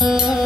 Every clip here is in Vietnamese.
Oh.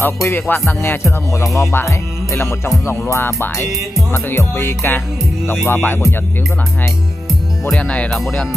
À, quý vị các bạn đang nghe chất âm của dòng loa bãi. Đây là một trong những dòng loa bãi mang thương hiệu BK dòng loa bãi của Nhật tiếng rất là hay. Model này là model uh,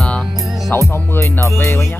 660 NV với nhá.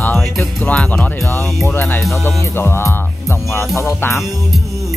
À, hình thức loa của nó thì nó model này nó giống như kiểu uh, dòng ờ, uh, 668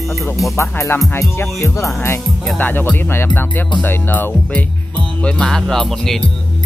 nó sử dụng một bass 25 hai chiếc tiếng rất là hay. Hiện tại cho clip này em đang tiếp con đẩy NUB với mã R1000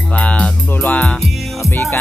và đôi loa BK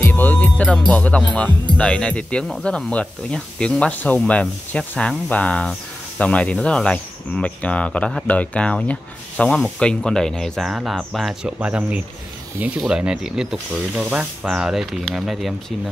thì với cái chất âm của cái dòng à, đẩy này thì tiếng nó rất là mượt nữa nhá. Tiếng bass sâu mềm chép sáng và dòng này thì nó rất là lành. Mạch uh, có đắt hát đời cao nhé 6 một kênh con đẩy này giá là 3 triệu 300 nghìn. Thì những chiếc đẩy này thì liên tục gửi cho các bác. Và ở đây thì ngày hôm nay thì em xin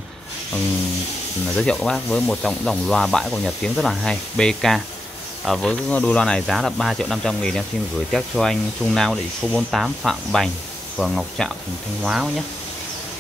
um, giới thiệu các bác với một trong những dòng loa bãi của Nhật tiếng rất là hay BK à, với đôi loa này giá là 3 triệu 500 nghìn em xin gửi tiếp cho anh Trung nao địa số 48 Phạm Bành phường Ngọc Trạo thành Thanh Hóa nhé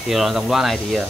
thì ờ, dòng loa này thì ờ,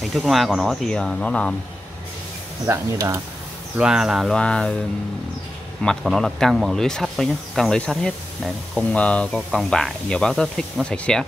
hình thức loa của nó thì ờ, nó là dạng như là loa là loa mặt của nó là căng bằng lưới sắt thôi nhá căng lưới sắt hết. Đấy không uh, có căng vải nhiều bác rất thích nó sạch sẽ.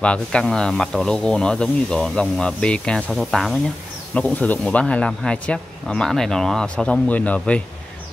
Và cái căng uh, mặt của logo nó giống như của dòng uh, BK668 ấy nhá nó cũng sử dụng một bát 25 hai chép. Mã này nó là 660 NV đấy,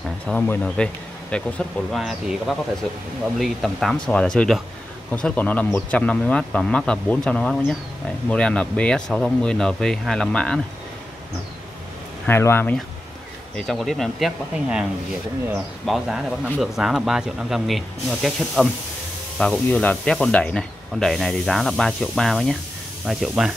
660 NV về công suất của loa thì các bác có thể sử dụng âm ly tầm 8 sò là chơi được công suất của nó là 150W và mắc là 450W nhé Đấy, model là BS660 NV25 mã này. Đó. hai loa mới nhé thì trong clip này em test bác khách hàng thì cũng như là báo giá để bác nắm được giá là 3 triệu 500 nghìn cũng như là test chất âm và cũng như là test con đẩy này. Con đẩy này thì giá là 3 triệu 3 mới nhé 3 triệu 3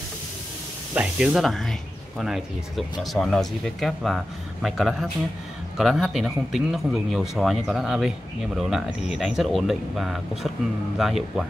đẩy tiếng rất là hay con này thì sử dụng là sò NJVK và mạch class H nhé. Class H thì nó không tính, nó không dùng nhiều sò như class AV nhưng mà đổi lại thì đánh rất ổn định và công suất ra hiệu quả.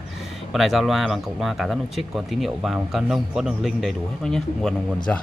Con này giao loa bằng cọc loa cả giáp trích còn tín hiệu vào canon, có đường link đầy đủ hết nhé, nguồn là nguồn rời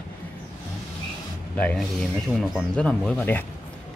đẩy này thì nói chung là còn rất là mới và đẹp.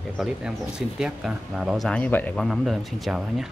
Cái clip em cũng xin test à, và báo giá như vậy để quang nắm đời em xin chào các nhé.